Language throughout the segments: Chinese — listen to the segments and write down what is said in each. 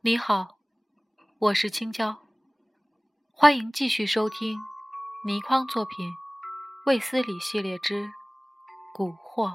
你好，我是青椒，欢迎继续收听倪匡作品《卫斯理系列之蛊惑》。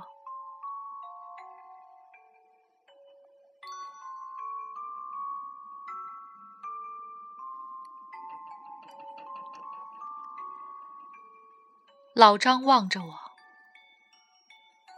老张望着我，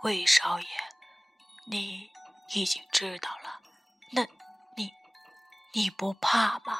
魏少爷，你已经知道了，那你你不怕吗？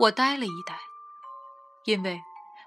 我呆了一呆，因为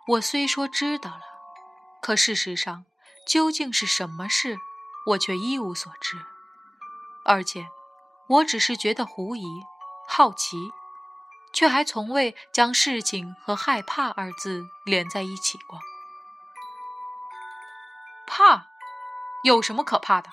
我虽说知道了，可事实上究竟是什么事，我却一无所知，而且我只是觉得狐疑、好奇。却还从未将事情和害怕二字连在一起过。怕，有什么可怕的？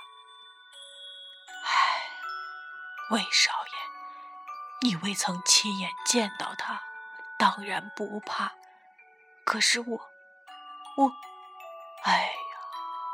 唉，魏少爷，你未曾亲眼见到他，当然不怕。可是我，我，哎呀，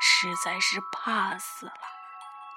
实在是怕死了。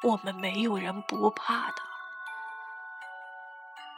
我们没有人不怕的。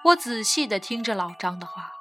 我仔细的听着老张的话，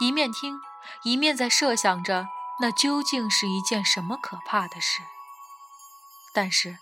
一面听，一面在设想着那究竟是一件什么可怕的事。但是，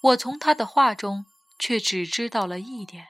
我从他的话中却只知道了一点，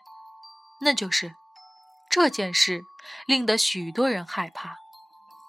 那就是这件事令得许多人害怕，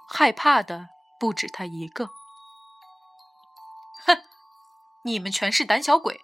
害怕的不止他一个。哼，你们全是胆小鬼！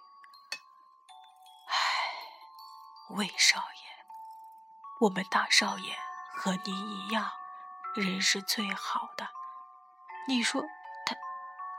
唉，魏少爷。我们大少爷和您一样，人是最好的。你说他，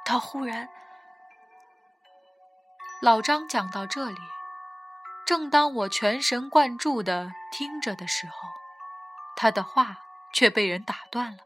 他忽然……老张讲到这里，正当我全神贯注的听着的时候，他的话却被人打断了。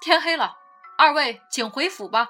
天黑了，二位请回府吧。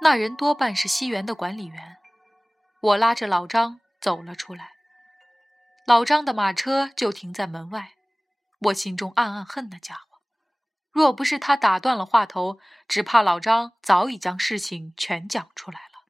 那人多半是西园的管理员。我拉着老张走了出来。老张的马车就停在门外，我心中暗暗恨那家伙。若不是他打断了话头，只怕老张早已将事情全讲出来了。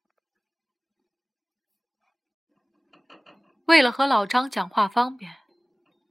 为了和老张讲话方便，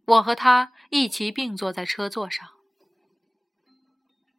我和他一齐并坐在车座上。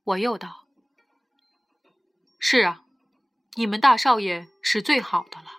我又道：“是啊，你们大少爷是最好的了。”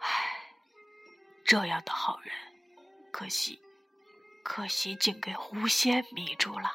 唉这样的好人，可惜，可惜竟给狐仙迷住了。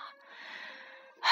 唉，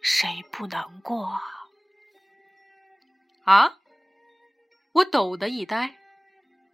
谁不难过啊？啊！我抖的一呆，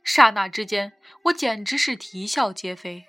刹那之间，我简直是啼笑皆非。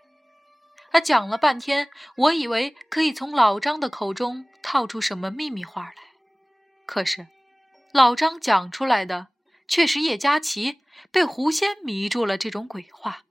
他讲了半天，我以为可以从老张的口中套出什么秘密话来，可是，老张讲出来的。却是叶佳琪被狐仙迷住了这种鬼话。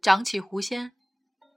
讲起狐仙，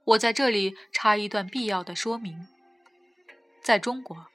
我在这里插一段必要的说明：在中国，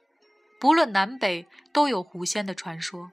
不论南北，都有狐仙的传说，《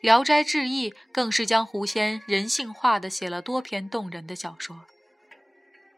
聊斋志异》更是将狐仙人性化的写了多篇动人的小说。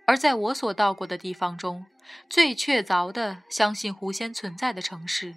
而在我所到过的地方中，最确凿的相信狐仙存在的城市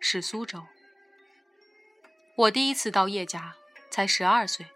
是苏州。我第一次到叶家，才十二岁。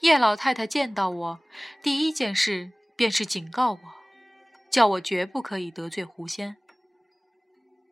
叶老太太见到我，第一件事便是警告我，叫我绝不可以得罪狐仙。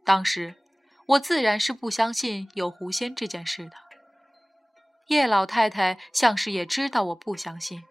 当时，我自然是不相信有狐仙这件事的。叶老太太像是也知道我不相信，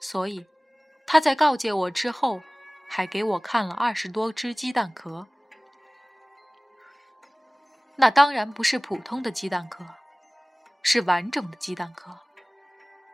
所以，她在告诫我之后，还给我看了二十多只鸡蛋壳。那当然不是普通的鸡蛋壳，是完整的鸡蛋壳，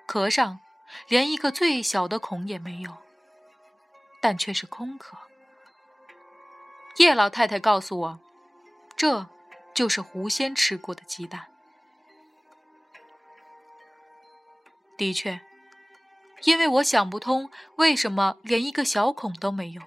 壳上连一个最小的孔也没有，但却是空壳。叶老太太告诉我，这就是狐仙吃过的鸡蛋。的确，因为我想不通为什么连一个小孔都没有，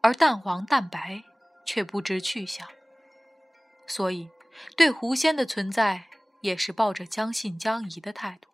而蛋黄蛋白却不知去向。所以，对狐仙的存在也是抱着将信将疑的态度。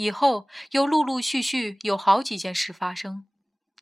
以后又陆陆续续有好几件事发生，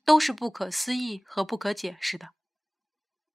都是不可思议和不可解释的。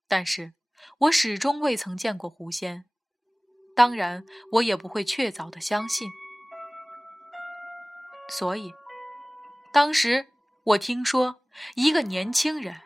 但是我始终未曾见过狐仙，当然我也不会确凿的相信。所以，当时我听说一个年轻人，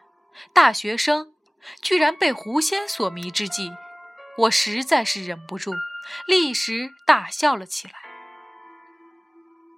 大学生，居然被狐仙所迷之际，我实在是忍不住，立时大笑了起来。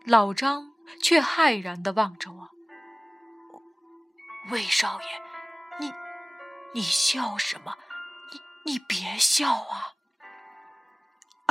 老张却骇然地望着我：“魏少爷，你你笑什么？你你别笑啊！”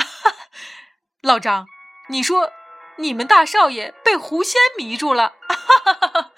老张，你说你们大少爷被狐仙迷住了？哈 哈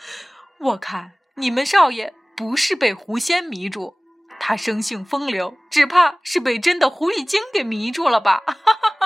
我看你们少爷不是被狐仙迷住。他生性风流，只怕是被真的狐狸精给迷住了吧？哈 哈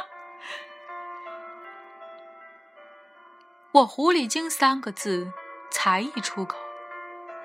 我“狐狸精”三个字才一出口，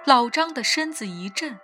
老张的身子一震，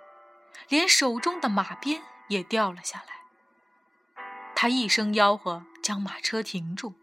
连手中的马鞭也掉了下来。他一声吆喝，将马车停住，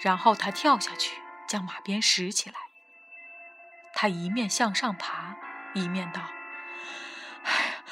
然后他跳下去，将马鞭拾起来。他一面向上爬，一面道。哎呀，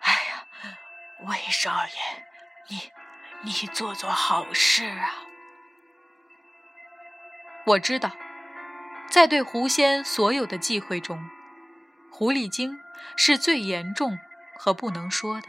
哎呀魏少爷，你你做做好事啊！我知道，在对狐仙所有的忌讳中，狐狸精是最严重和不能说的。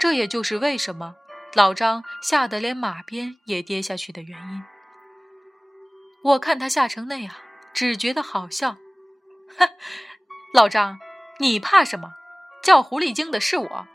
这也就是为什么老张吓得连马鞭也跌下去的原因。我看他吓成那样，只觉得好笑。哼，老张，你怕什么？叫狐狸精的是我。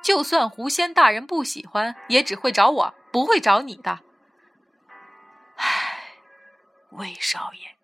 就算狐仙大人不喜欢，也只会找我，不会找你的。唉，魏少爷，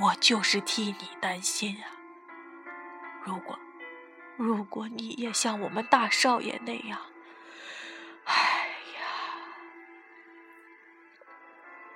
我就是替你担心啊。如果，如果你也像我们大少爷那样，哎呀！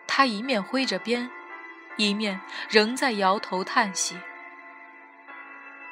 他一面挥着鞭，一面仍在摇头叹息。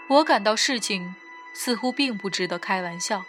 我感到事情似乎并不值得开玩笑。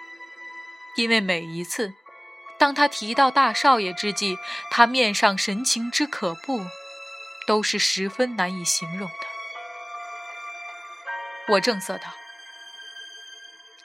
因为每一次，当他提到大少爷之际，他面上神情之可怖，都是十分难以形容的。我正色道：“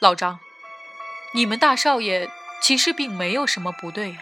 老张，你们大少爷其实并没有什么不对呀，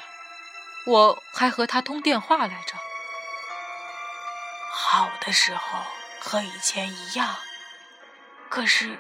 我还和他通电话来着。好的时候和以前一样，可是……”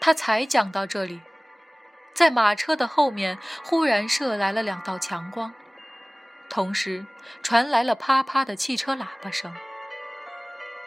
他才讲到这里。在马车的后面，忽然射来了两道强光，同时传来了啪啪的汽车喇叭声。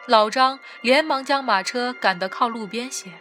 老张连忙将马车赶得靠路边些。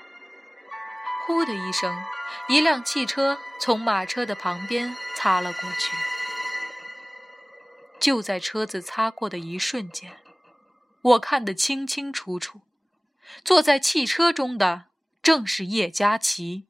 呼的一声，一辆汽车从马车的旁边擦了过去。就在车子擦过的一瞬间，我看得清清楚楚，坐在汽车中的正是叶佳琪。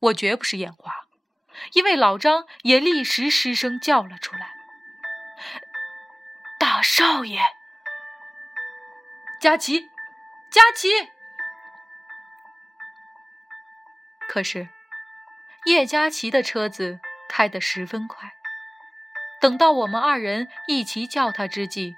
我绝不是眼花，因为老张也立时失声叫了出来：“大少爷，佳琪，佳琪！”可是叶佳琪的车子开得十分快，等到我们二人一齐叫他之际，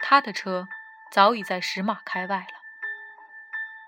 他的车早已在十码开外了，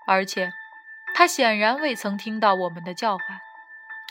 而且。他显然未曾听到我们的叫唤，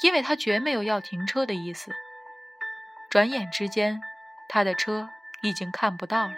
因为他绝没有要停车的意思。转眼之间，他的车已经看不到了。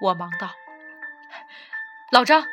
我忙道：“老张，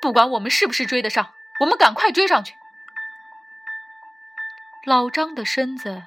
不管我们是不是追得上，我们赶快追上去。”老张的身子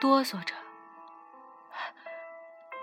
哆嗦着：“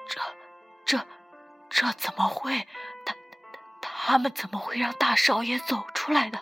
这、这、这怎么会？他、他们怎么会让大少爷走出来的？”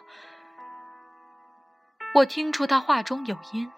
我听出他话中有音，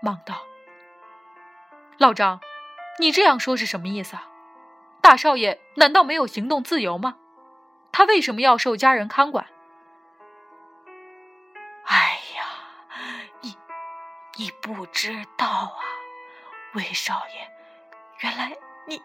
忙道：“老张，你这样说是什么意思啊？大少爷难道没有行动自由吗？他为什么要受家人看管？”哎呀，你你不知道啊，魏少爷，原来你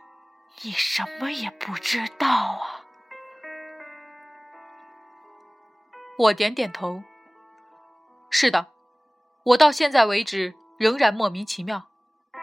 你什么也不知道啊！我点点头。是的，我到现在为止仍然莫名其妙。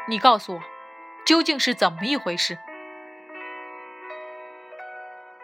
你告诉我，究竟是怎么一回事？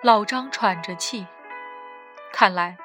老张喘着气，看来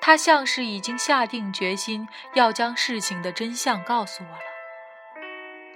他像是已经下定决心要将事情的真相告诉我了。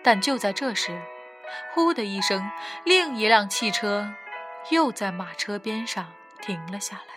但就在这时，呼的一声，另一辆汽车又在马车边上停了下来。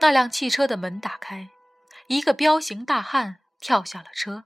那辆汽车的门打开，一个彪形大汉跳下了车，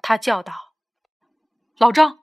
他叫道：“老张！”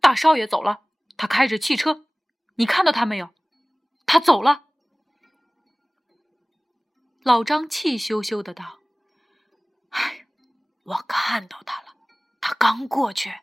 大少爷走了，他开着汽车，你看到他没有？他走了。老张气咻咻的道：“哎，我看到他了，他刚过去。”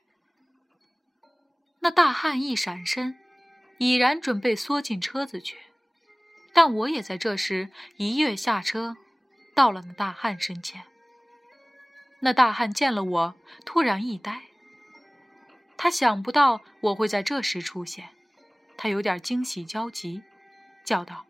那大汉一闪身，已然准备缩进车子去，但我也在这时一跃下车，到了那大汉身前。那大汉见了我，突然一呆。他想不到我会在这时出现，他有点惊喜焦急，叫道：“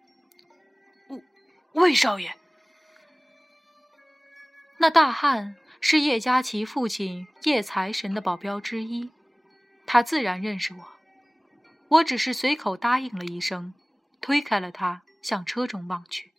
魏魏少爷！”那大汉是叶嘉琪父亲叶财神的保镖之一，他自然认识我。我只是随口答应了一声，推开了他，向车中望去。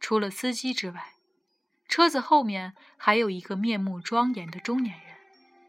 除了司机之外，车子后面还有一个面目庄严的中年人。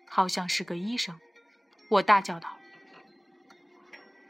好像是个医生，我大叫道：“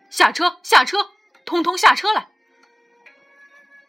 下车，下车，通通下车来！”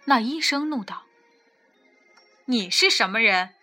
那医生怒道：“你是什么人？”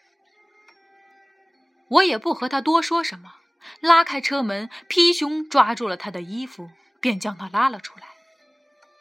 我也不和他多说什么，拉开车门，劈胸抓住了他的衣服，便将他拉了出来。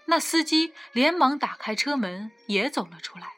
那司机连忙打开车门，也走了出来。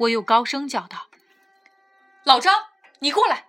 我又高声叫道：“老张，你过来！”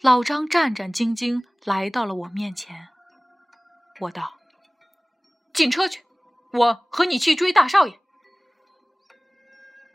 老张战战兢兢来到了我面前，我道：“进车去，我和你去追大少爷。”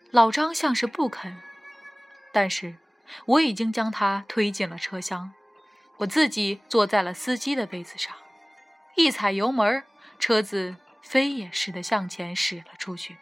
老张像是不肯，但是我已经将他推进了车厢，我自己坐在了司机的位子上，一踩油门，车子飞也似的向前驶了出去。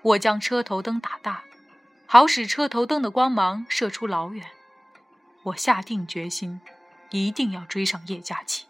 我将车头灯打大，好使车头灯的光芒射出老远。我下定决心，一定要追上叶佳琪。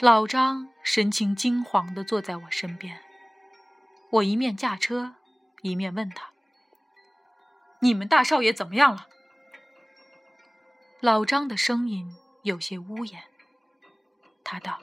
老张神情惊惶地坐在我身边，我一面驾车，一面问他：“你们大少爷怎么样了？”老张的声音有些呜咽，他道：“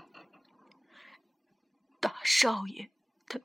大少爷，他，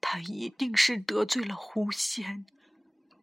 他一定是得罪了狐仙，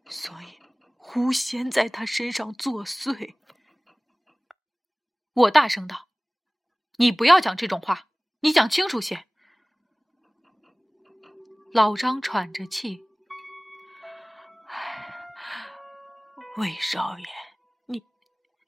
所以。”狐仙在他身上作祟，我大声道：“你不要讲这种话，你讲清楚些。”老张喘着气：“魏少爷，你，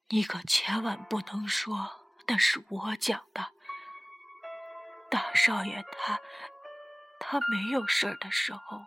你可千万不能说那是我讲的。少爷他，他没有事儿的时候，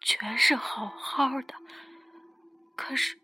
全是好好的。”可是，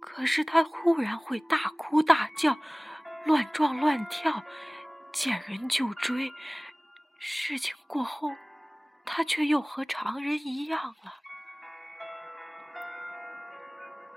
可是他忽然会大哭大叫，乱撞乱跳，见人就追。事情过后，他却又和常人一样了。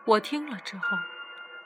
我听了之后，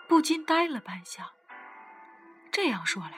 不禁呆了半晌。这样说来，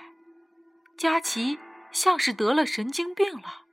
佳琪像是得了神经病了。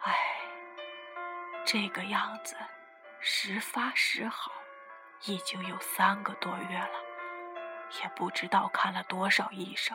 唉，这个样子。时发时好，已经有三个多月了，也不知道看了多少医生。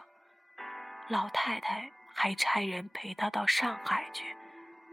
老太太还差人陪他到上海去，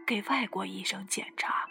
给外国医生检查。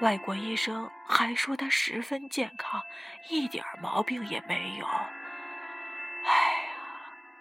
外国医生还说他十分健康，一点毛病也没有。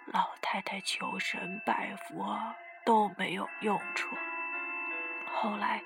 老太太求神拜佛都没有用处。后来。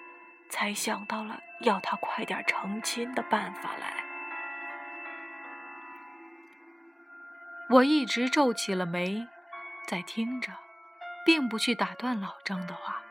才想到了要他快点成亲的办法来。我一直皱起了眉，在听着，并不去打断老张的话。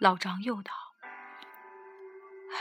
老张又道：“唉，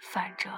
反正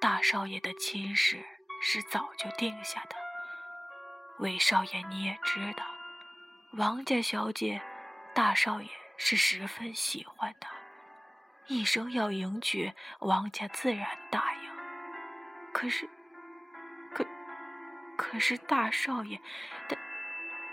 大少爷的亲事是早就定下的。魏少爷你也知道，王家小姐，大少爷。”是十分喜欢的，一生要迎娶王家，自然答应。可是，可，可是大少爷，他，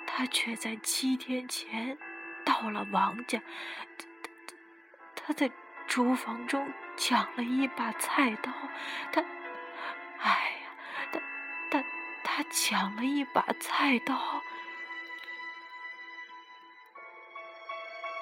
他却在七天前到了王家，他，他，他在厨房中抢了一把菜刀，他，哎，他抢了一把菜刀。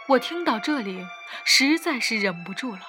我听到这里，实在是忍不住了，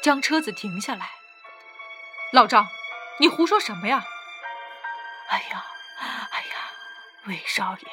将车子停下来。老张，你胡说什么呀？哎呀，哎呀，魏少爷，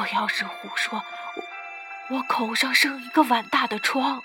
我要是胡说，我我口上生一个碗大的疮。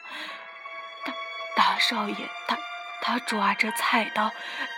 大大少爷，他他抓着菜刀，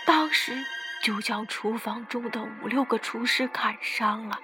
当时就将厨房中的五六个厨师砍伤了，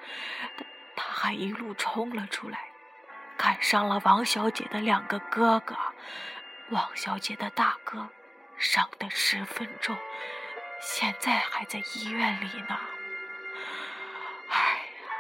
他他还一路冲了出来。砍伤了王小姐的两个哥哥，王小姐的大哥伤得十分重，现在还在医院里呢。哎呀，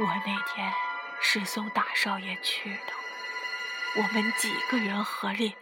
我那天是送大少爷去的，我们几个人合力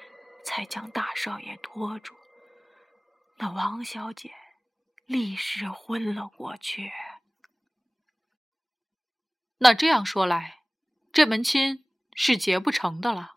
才将大少爷拖住，那王小姐立时昏了过去。那这样说来。这门亲是结不成的了。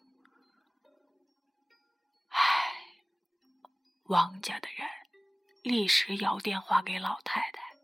唉，王家的人立时摇电话给老太太，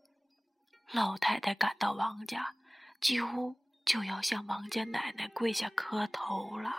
老太太赶到王家，几乎就要向王家奶奶跪下磕头了。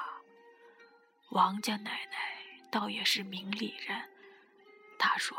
王家奶奶倒也是明理人，她说：“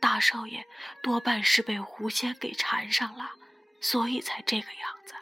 大少爷多半是被狐仙给缠上了，所以才这个样子。”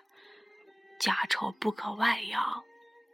家丑不可外扬，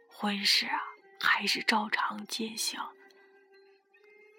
婚事啊还是照常进行。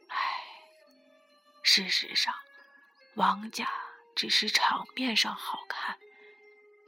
唉，事实上，王家只是场面上好看，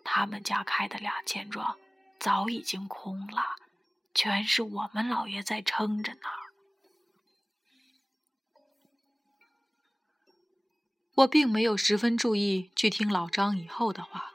他们家开的俩钱庄早已经空了，全是我们老爷在撑着呢。我并没有十分注意去听老张以后的话，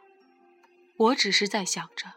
我只是在想着。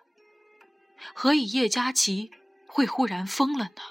何以叶佳琪会忽然疯了呢？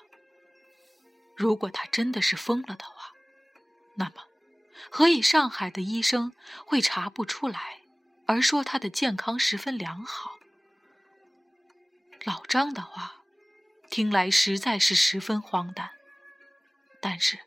如果他真的是疯了的话，那么何以上海的医生会查不出来，而说他的健康十分良好？老张的话听来实在是十分荒诞，但是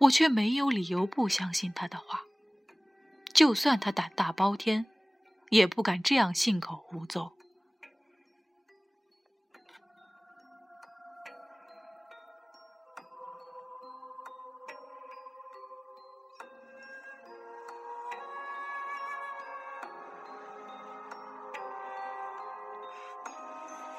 我却没有理由不相信他的话。就算他胆大包天，也不敢这样信口胡诌。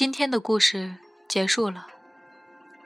今天的故事结束了，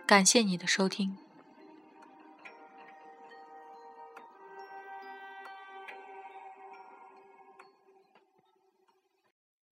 感谢你的收听。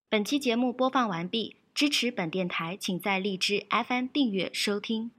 本期节目播放完毕，支持本电台，请在荔枝 FM 订阅收听。